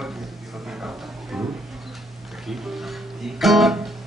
pode fabricar o. Aqui. E...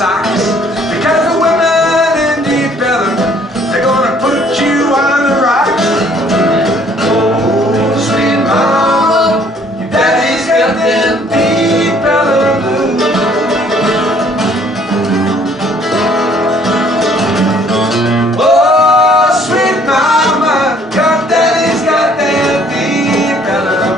socks.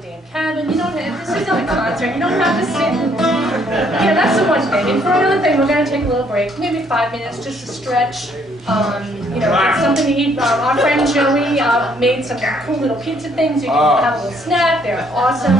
The damn cabin. You don't have, this isn't a concert. You don't have to sit. Yeah, that's the one thing. And for another thing, we're gonna take a little break, maybe five minutes, just to stretch. Um, you know, get something to eat. Um, our friend Joey uh, made some cool little pizza things. You can have a little snack. They're awesome.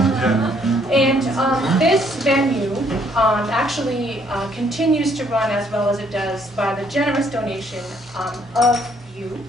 And um, this venue um, actually uh, continues to run as well as it does by the generous donation um, of you.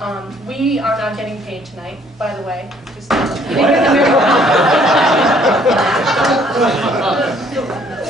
Um, we are not getting paid tonight, by the way. Just-.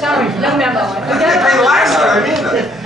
Sorry, no memo. I forgot.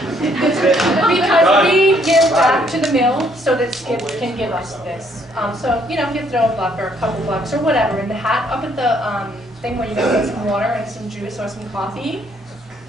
Because we give back to the mill so that Skip can give us this. Um, so, you know, if you throw a buck or a couple bucks or whatever in the hat up at the, um, thing where you can get some water and some juice or some coffee.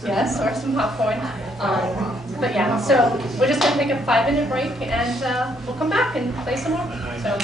Yes, or some popcorn. Um, but yeah, so we're just gonna take a five minute break and, uh, we'll come back and play some more, so.